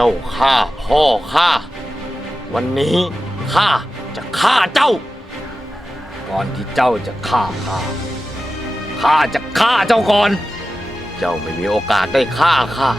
เจ้าฆ่าพ่อข้าวันนี้ข้าจะฆ่าเจ้า ก่อนที่เจ้าจะฆ่าข้าข้าจะฆ่าเจ้าก่อน เจ้าไม่มีโอกาสได้ฆ่าข้า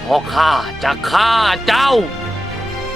เพราะข้าจะฆ่าเจ้า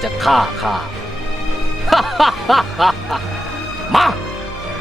จะฆ่าข้ามา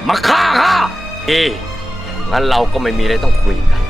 มาฆ่าข้าเอ๊ะงั้นเราก็ไม่มีอะไรต้องคุยกัน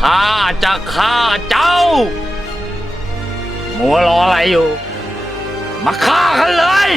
ข้าจะฆ่าเจ้า มัวรออะไรอยู่ มาฆ่ากันเลย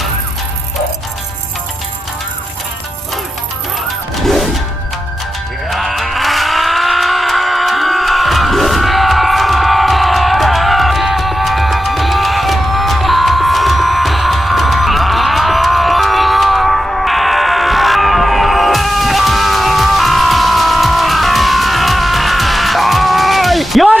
หยุด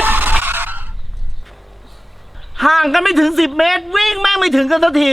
ห่างกันไม่ถึงสิบเมตร วิ่งแม่งไม่ถึงกันสักที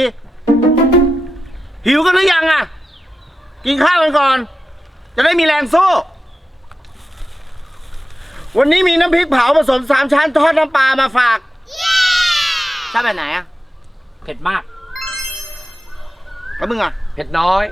หิวกันหรือยังอะ กินข้าวกันก่อน จะได้มีแรงสู้ วันนี้มีน้ำพริกเผาผสมสามชั้นทอดน้ำปลามาฝากชอบแบบไหนอะ เผ็ดมาก แล้วมึงอะ เผ็ดน้อย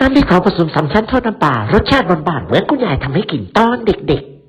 น้ำพริกเผาผสมสามชั้นทอดน้ำปลารสชาติบานๆเหมือนคุณยายทำให้กินตอนเด็กๆ